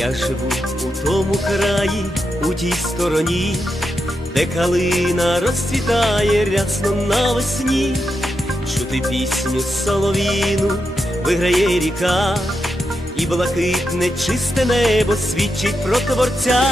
Я живу у тому краї, у тій стороні, де калина розцвітає рясно навесні, чути пісню соловіну виграє ріка, і блакитне чисте небо свідчить про творця.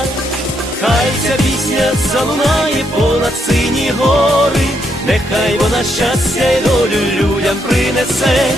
Хай ця пісня залунає понад сині гори, нехай вона щастя й долю людям принесе.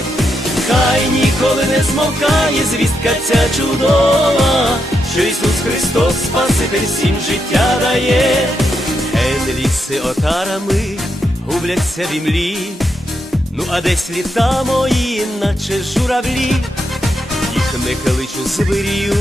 Хай ніколи не змовкає звістка ця чудова, що Ісус Христос Спаситель всім життя дає, ліси отарами губляться в імлі, ну а десь літа мої, наче журавлі, їх не кличу звирію,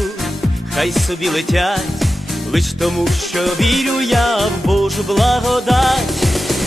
хай собі летять, лиш тому, що вірю я в Божу благодать.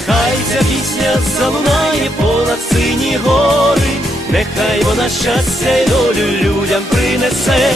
Хай ця пісня залунає понад сині гори, нехай вона щастя й долю людям принесе,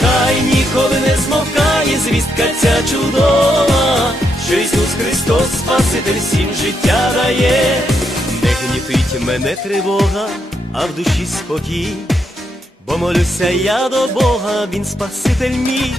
хай ніколи не змовкає звістка ця чудова, що Ісус Христос Спаситель всім життя дає, гнітить мене тривога, а в душі спокій, бо молюся я до Бога, Він Спаситель мій.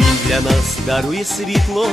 Він для нас дарує світло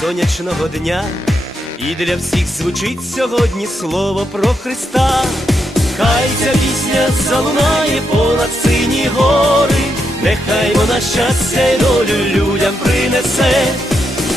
сонячного дня, і для всіх звучить сьогодні слово про Христа. Хай ця пісня залунає понад сині гори, нехай вона щастя й долю людям принесе,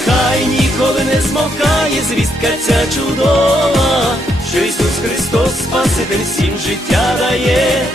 хай ніколи не змовкає звістка ця чудова, що Ісус Христос Спаситель всім життя дає.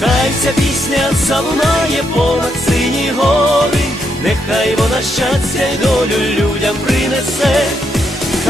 Хай ця пісня залунає понад сині гори, нехай вона щастя й долю людям принесе,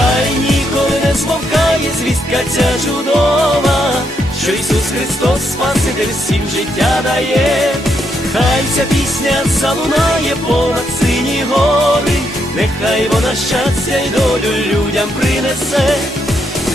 хай ніколи не змовкає звістка ця чудова, що Ісус Христос Спаситель всім життя дає, хай ця пісня залунає понад сині гори, нехай вона щастя й долю людям принесе.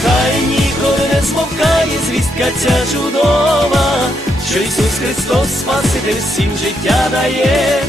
Хай ніколи не змовкає звістка ця чудова, що Ісус Христос Спаситель всім життя дає,